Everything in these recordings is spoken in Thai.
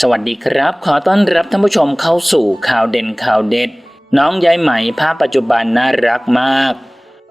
สวัสดีครับ ขอต้อนรับท่านผู้ชมเข้าสู่ข่าวเด่นข่าวเด็ด น้องยายไหมภาพปัจจุบันน่ารักมาก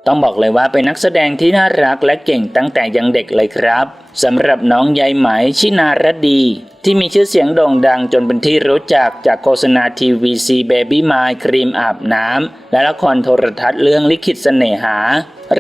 ต้องบอกเลยว่าเป็นนักแสดงที่น่ารักและเก่งตั้งแต่ยังเด็กเลยครับสำหรับน้องยายไหมชินารดี ที่มีชื่อเสียงโด่งดังจนเป็นที่รู้จักจากโฆษณาทีวีซีเบบี้มายครีมอาบน้ำและละครโทรทัศน์เรื่องลิขิตเสน่หา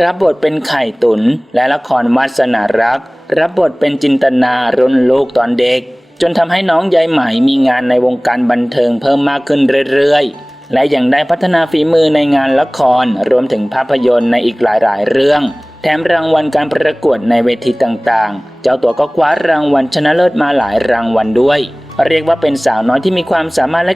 รับบทเป็นไข่ตุน และละครวาสนารัก รับบทเป็นจินตนารุ่นลูกตอนเด็ก จนทำให้น้องยายไหมมีงานในวงการบันเทิงเพิ่มมากขึ้นเรื่อยๆ และยังได้พัฒนาฝีมือในงานละคร รวมถึงภาพยนตร์ในอีกหลายๆ เรื่อง แถมรางวัลการประกวดในเวทีต่างๆ เจ้าตัวก็คว้ารางวัลชนะเลิศมาหลายรางวัลด้วย เรียกว่าเป็นสาวน้อยที่มีความสามารถและ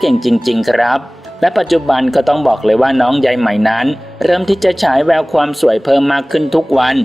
เก่งจริง ๆ ครับ และปัจจุบันก็ต้องบอกเลยว่าน้องยายไหม่นั้น เริ่มที่จะฉายแววความสวยเพิ่มมากขึ้นทุกวัน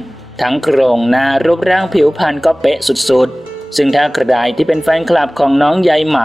ทั้งโครงหน้ารูปร่างผิวพรรณก็เป๊ะสุดๆ ซึ่งถ้าใครที่เป็นแฟนคลับของน้องยายไหม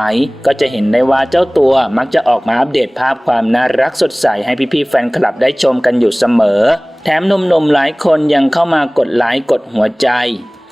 ก็จะเห็นได้ว่าเจ้าตัวมักจะออกมาอัปเดตภาพความน่ารักสดใสให้พี่ๆแฟนคลับได้ชมกันอยู่เสมอ แถมหนุ่มๆหลายคนยังเข้ามากดไลค์กดหัวใจ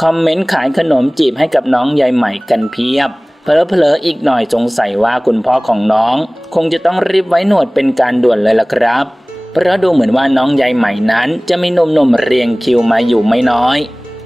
คอมเมนต์ขายขนมจีบให้กับน้องยายใหม่กันเพียบเพลอเพลอๆอีกหน่อยสงสัยว่าคุณพ่อของน้อง คงจะต้องรีบไว้หนวดเป็นการด่วนเลยล่ะครับ เพราะดูเหมือนว่าน้องยายใหม่นั้น จะมีหนุ่มๆเรียงคิวมาอยู่ไม่น้อย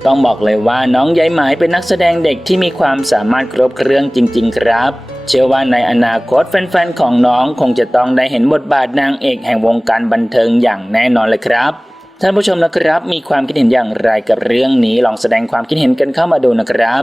ต้องบอกเลยว่าน้องยายไหมเป็นนักแสดงเด็กที่มีความสามารถครบเครื่องจริง ๆ ครับ เชื่อว่าในอนาคตแฟนๆของน้องคงจะต้องได้เห็นบทบาทนางเอกแห่งวงการบันเทิงอย่างแน่นอนเลยครับท่านผู้ชมนะครับมีความคิดเห็นอย่างไรกับเรื่องนี้ลองแสดงความคิดเห็นกันเข้ามาดูนะครับ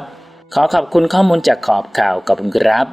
ขอขอบคุณข้อมูลจากขอบข่าวขอบคุณครับ